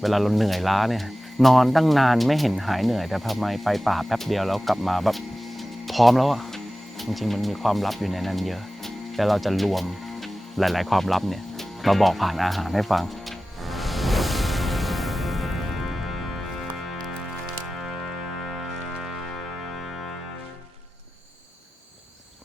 เวลาเราเหนื่อยล้าเนี่ยนอนตั้งนานไม่เห็นหายเหนื่อย แต่ทำไมไปป่าแป๊บเดียวแล้วกลับมาแบบพร้อมแล้วอะจริงๆมันมีความลับอยู่ในนั้นเยอะแล้วเราจะรวมหลาย ๆ ความลับเนี่ยมาบอกผ่านอาหารให้ฟัง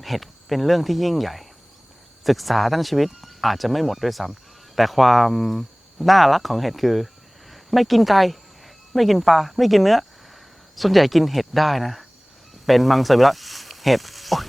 เห็ดเป็นเรื่องที่ยิ่งใหญ่ ศึกษาทั้งชีวิตอาจจะไม่หมดด้วยซ้ำแต่ความน่ารักของเห็ดคือ ไม่กินไก่ไม่กินปลาไม่กินเนื้อ ส่วนใหญ่กินเห็ดได้นะ เป็นมังสวิรัตเห็ดโอย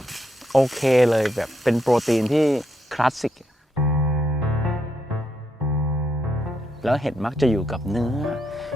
โอเคเลยแบบเป็นโปรตีนที่คลาสสิกแล้วเห็ดมักจะอยู่กับเนื้อ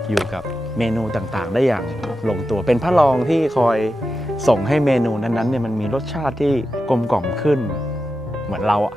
อยู่กับเมนูต่างๆ ได้อย่างลงตัวเป็นพระรองที่คอยส่งให้เมนูนั้นๆเนี่ยมันมีรสชาติที่กลมกล่อมขึ้น เหมือนเราอะ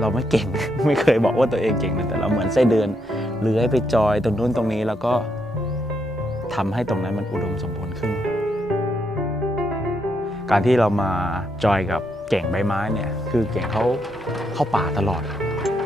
เราไม่เก่ง ไม่เคยบอกว่าตัวเองเก่งนะแต่เราเหมือนไส้เดือน เลื้อยไปจอยตรงนู้นตรงนี้แล้วก็ทำให้ตรงนั้นมันอุดมสมบูรณ์ขึ้น การที่เรามาจอยกับเก่งใบไม้เนี่ยคือเก่งเขาเข้าป่าตลอด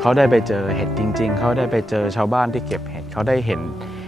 เขาได้ไปเจอเห็ดจริง ๆ เขาได้ไปเจอชาวบ้านที่เก็บเห็ดเขาได้เห็น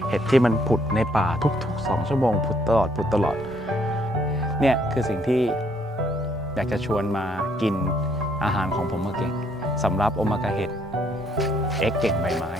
เห็ดที่มันผุดในป่าทุกๆ2ชั่วโมงผุดตลอดผุดตลอดเนี่ยคือสิ่งที่อยากจะชวนมากินอาหารของผมกับเก่งสำหรับโอมากาเห็ดเอ็กเก่งใบไม้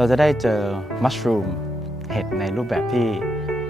เราจะได้เจอมัชรูมเห็ดในรูปแบบที่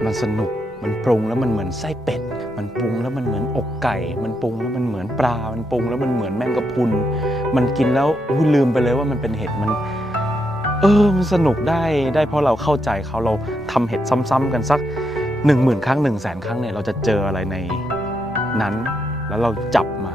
มันสนุกมันปรุงแล้วมันเหมือนไส้เป็ด มันปรุงแล้วมันเหมือนอกไก่ มันปรุงแล้วมันเหมือนปลา มันปรุงแล้วมันเหมือนแมงกะพรุน มันกินแล้วลืมไปเลยว่ามันเป็นเห็ด มัน เออ มันสนุกได้ ได้เพราะเราเข้าใจเขาเราทำเห็ดซ้ำๆกันสักหนึ่งหมื่นครั้งหนึ่งแสนครั้งเนี่ยเราจะเจออะไรในนั้น แล้วเราจับมา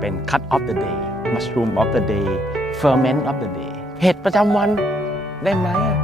เป็น cut of the day mushroom of the day ferment of the day เห็ดประจำวัน ได้ไหมอะ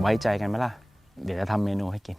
ไว้ใจกันไหมล่ะ เดี๋ยวจะทำเมนูให้กิน